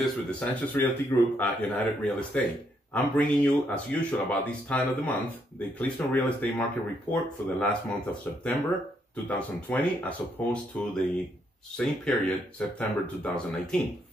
Sanchez with the Sanchez Realty Group at United Real Estate. I'm bringing you, as usual, about this time of the month, the Clifton Real Estate Market Report for the last month of September 2020, as opposed to the same period, September 2019.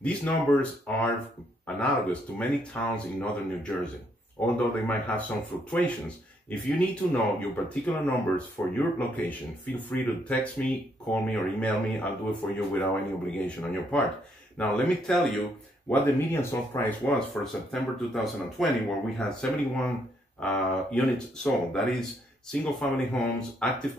These numbers are analogous to many towns in northern New Jersey, although they might have some fluctuations. If you need to know your particular numbers for your location, feel free to text me, call me, or email me. I'll do it for you without any obligation on your part. Now, let me tell you what the median sold price was for September 2020, where we had 71 uh, units sold. That is single family homes, active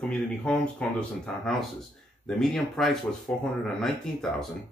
community homes, condos, and townhouses. The median price was 419,000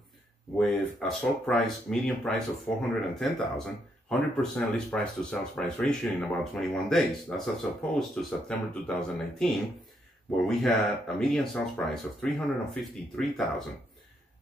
with a sold price, median price of 410,000 100% list price to sales price ratio in about 21 days. That's as opposed to September 2019, where we had a median sales price of 353,000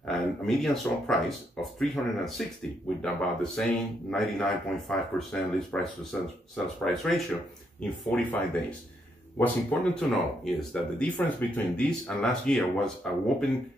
and a median sold price of 360 with about the same 99.5% list price to sales, sales price ratio in 45 days. What's important to know is that the difference between this and last year was a whopping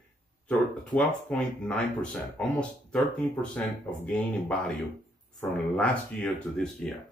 12.9%, almost 13% of gain in value from last year to this year.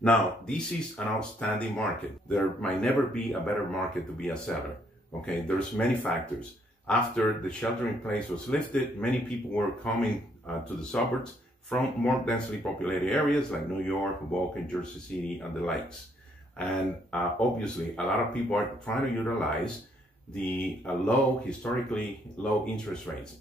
Now, this is an outstanding market. There might never be a better market to be a seller. Okay, there's many factors. After the shelter in place was lifted, many people were coming uh, to the suburbs from more densely populated areas like New York, Hoboken, Jersey City, and the likes. And uh, obviously, a lot of people are trying to utilize the uh, low, historically low interest rates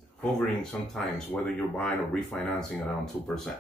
hovering sometimes whether you're buying or refinancing around 2%.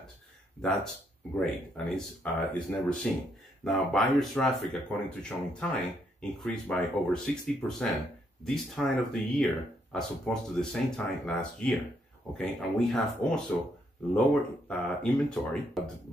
That's great and it's, uh, it's never seen. Now, buyer's traffic, according to ShowingTime, increased by over 60% this time of the year as opposed to the same time last year. Okay, and we have also lower uh, inventory,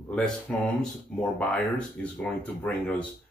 less homes, more buyers is going to bring us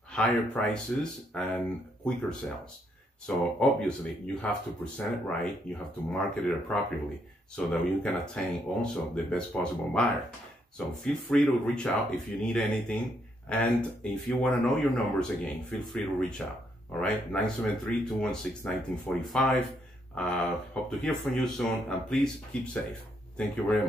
higher prices and quicker sales. So obviously you have to present it right, you have to market it appropriately so that you can attain also the best possible buyer. So feel free to reach out if you need anything. And if you want to know your numbers again, feel free to reach out. All right, 973-216-1945. Uh, hope to hear from you soon and please keep safe. Thank you very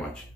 much.